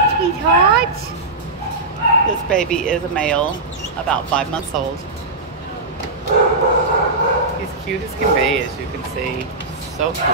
Hi, sweetheart. This baby is a male, about five months old. He's cute as can be, as you can see. So cute.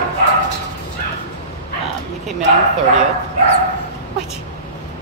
Um, he came in on the 30th. What?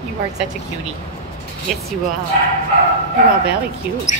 You are such a cutie. Yes, you are. You are very cute.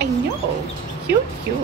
I know. Cute, cute.